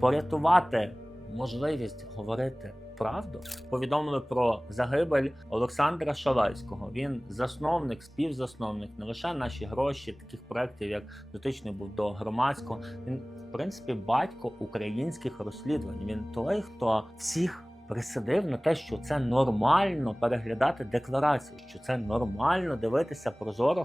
порятувати можливість говорити правду. Повідомили про загибель Олександра Шалайського. Він засновник, співзасновник не лише наші гроші, таких проєктів, як дотичний був до громадського. Він, в принципі, батько українських розслідувань. Він той, хто всіх. Присадив на те, що це нормально переглядати декларації, що це нормально дивитися прозоро,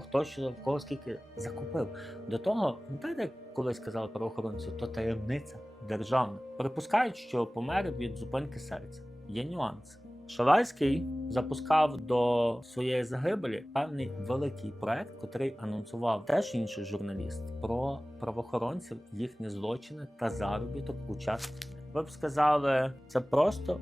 хто що в кого скільки закупив. До того, пам'ятаєте, як колись казали правоохоронці, то таємниця державна. Припускають, що помер від зупинки серця. Є нюанси. Шалайський запускав до своєї загибелі певний великий проект, котрий анонсував теж інший журналіст про правоохоронців, їхні злочини та заробіток учасників. Ви б сказали, це просто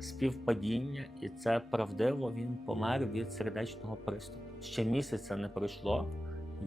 співпадіння, і це правдиво. Він помер від сердечного приступу. Ще місяця не пройшло,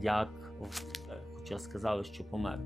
як е, хоча сказали, що помер.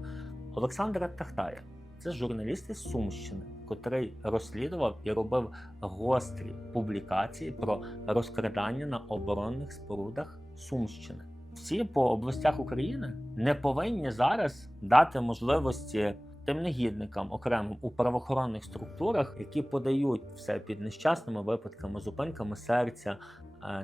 Олександра Тахтая це журналіст із Сумщини, котрий розслідував і робив гострі публікації про розкрадання на оборонних спорудах Сумщини. Всі по областях України не повинні зараз дати можливості тим негідникам окремим у правоохоронних структурах, які подають все під нещасними випадками, зупинками серця, е,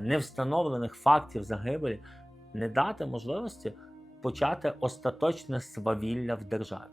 невстановлених фактів загибелі, не дати можливості почати остаточне свавілля в державі.